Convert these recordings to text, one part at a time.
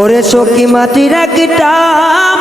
ওরে সখী মাটির একটা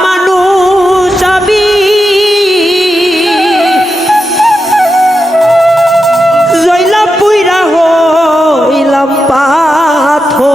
মানুষ আমি। জইলা পুইরা হইলাম পাথর।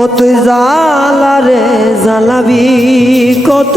ও তুই জ্বালারে জ্বালাবি কত?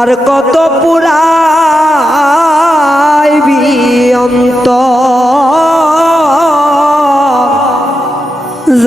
আর কত পুরাইবি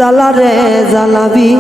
জ্বালারে জ্বালাবি।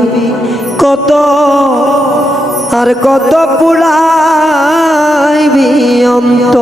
কত আর কত পুরাইবি অন্ত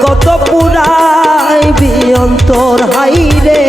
কত পুরাইবি অন্তর হাইরে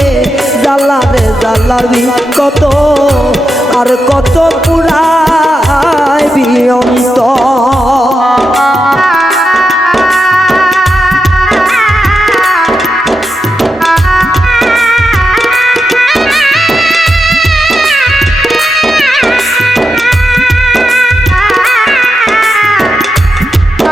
জালারে জ্বালাবি কত আর কত পুরাইবি অন্তর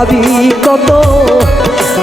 জ্বালাবি কত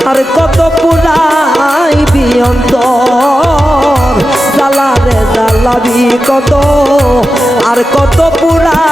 আর কত পুরাই অন্তর জ্বালারে জ্বালাবি কত আর কত পুরাইবি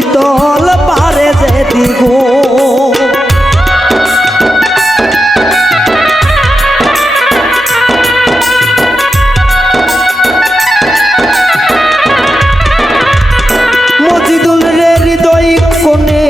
শীতল পারে যেতি গো মজিদুল রে হৃদয় কোণে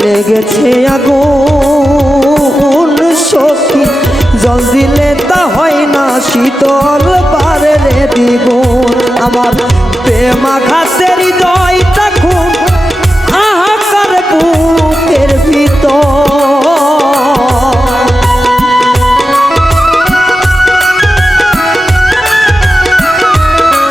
লেগেছে আগুন। সখী জল দিলে তা হয় না, শীতল পারে রে দ্বিগুণ আমার প্রেমা খাসের হৃদয়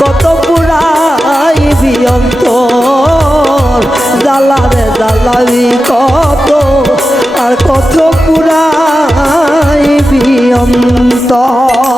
কত পুরাই বিয়ন্ত জালারে জ্বালাবি কত আর কত পুরাই অন্তর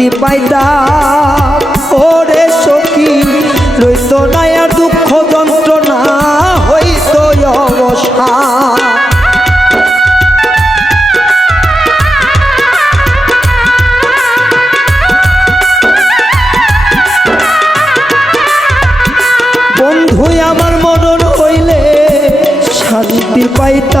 vai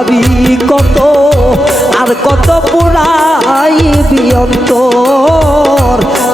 ভাবি কত, আর কত পুরাই বিয়ন্ত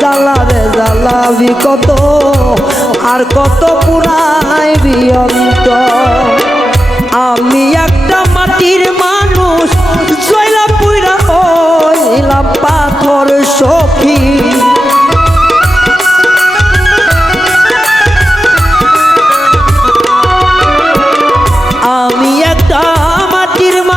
জ্বালাবে জ্বালাবি কত, আর কত পুরাই বিয়ন্ত আমি একটা মাটির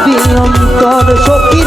জ্বালাবি অন্তর সখী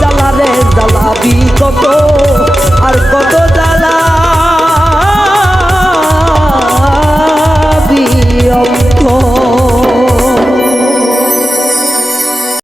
জ্বালারে জ্বালাবি কত? আর কত